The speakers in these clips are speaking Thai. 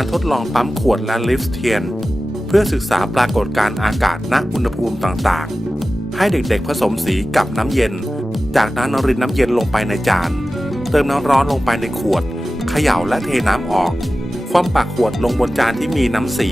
การทดลองปั๊มขวดและลิฟต์เทียน เพื่อศึกษาปรากฏการณ์อากาศณอุณหภูมิต่างๆ ให้เด็กๆผสมสีกับน้ำเย็น จากนั้นรินน้ำเย็นลงไปในจาน เติมน้ำร้อนลงไปในขวดเขย่าและเทน้ำออก คว่ำปากขวดลงบนจานที่มีน้ำสี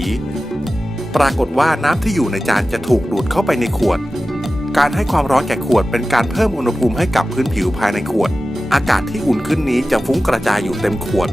ปรากฏว่าน้ำที่อยู่ในจานจะถูกดูดเข้าไปในขวด การให้ความร้อนแก่ขวดเป็นการเพิ่มอุณหภูมิให้กับพื้นผิวภายในขวด อากาศที่อุ่นขึ้นนี้จะฟุ้งกระจายอยู่เต็มขวด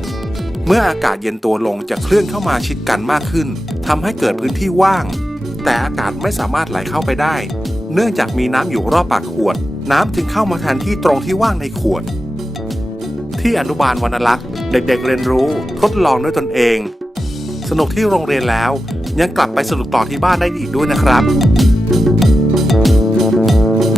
เมื่ออากาศเย็นตัวลงจะเคลื่อนเข้ามาชิดกันมากขึ้นทำให้เกิดพื้นที่ว่าง แต่อากาศไม่สามารถไหลเข้าไปได้ เนื่องจากมีน้ำอยู่รอบปากขวด น้ำจึงเข้ามาแทนที่ตรงที่ว่างในขวด ที่อนุบาลวรรณลักษณ์ เด็กๆ เรียนรู้ทดลองด้วยตนเอง สนุกที่โรงเรียนแล้ว ยังกลับไปสนุกต่อที่บ้านได้อีกด้วยนะครับ